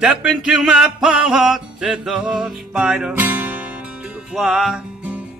Step into my parlor, said the spider to the fly.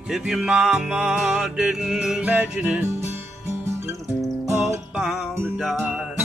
If your mama didn't mention it, all bound to die.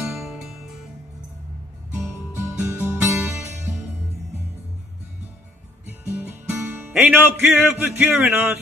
Ain't no cure for curing us,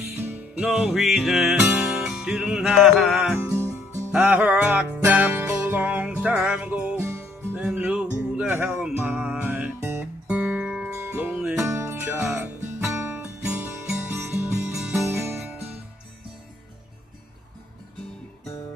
no reason to deny. I rocked that a long time ago,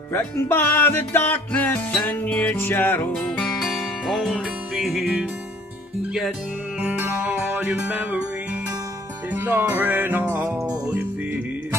Reckoned by the darkness and your shadow, only feel getting all your memories, ignoring all your fears.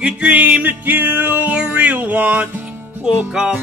You dreamed that you were real once, woke up,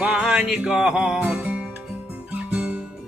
find you gone.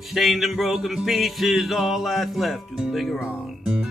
Stained and broken pieces, all that's left to linger on.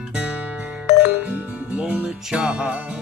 Lonely child.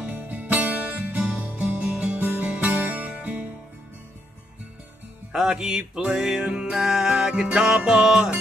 I keep playing that guitar, boy,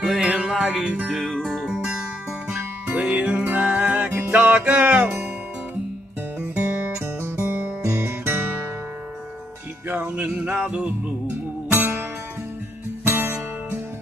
playing like you do, playing that guitar, girl. Keep drowning out the blues.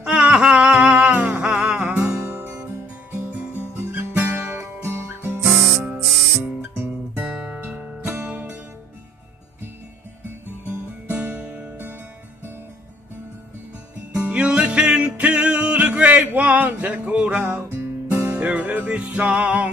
Ah, You great ones echoed out their every song,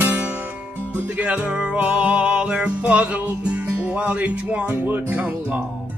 put together all their puzzles while each one would come along.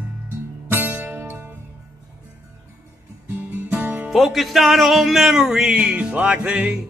Focused on old memories like they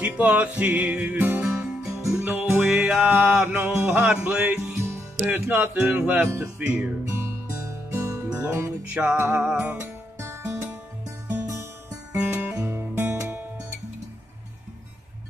keep us here with no way out, no hot place. There's nothing left to fear. You lonely child.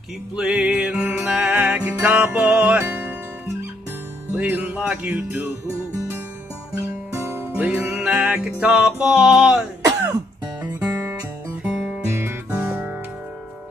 Keep playing that guitar, boy. Playing like you do. Playing that guitar, boy.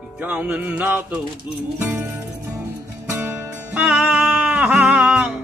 Keep drowning out those blues. Ah.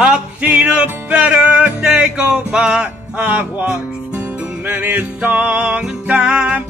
I've seen a better day go by. I've watched too many songs in time.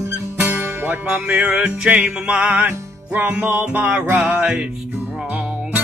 Watch my mirror change my mind from all my rights to wrong.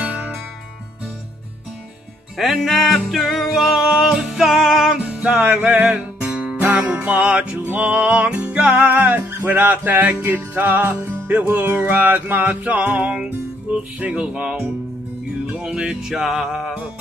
And after all the songs of silence, time will march along the sky. Without that guitar, it will rise my song. We'll sing along, you lonely child.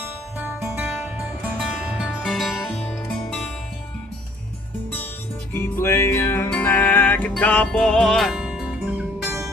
Keep playing that guitar, boy.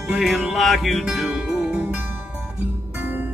Playing like you do.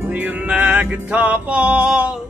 Playing that guitar, boy.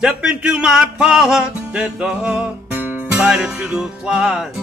Step into my parlor, said the spider to the flies.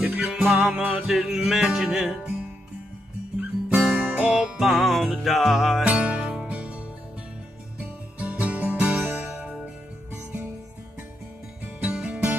If your mama didn't mention it, all bound to die.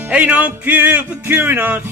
Ain't no cure for curing us,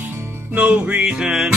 no reason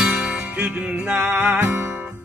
to deny.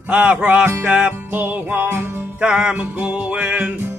I rocked that a long time ago, and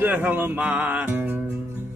the hell am I?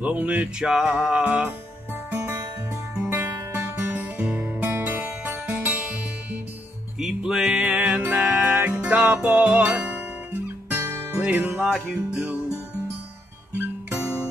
Lonely child. Keep playing that guitar, boy, playing like you do,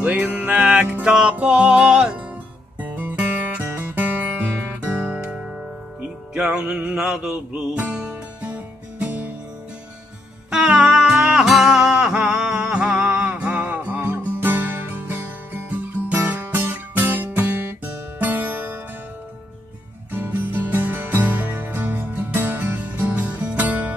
playing that guitar, boy. Keep drowning another blue. Ah,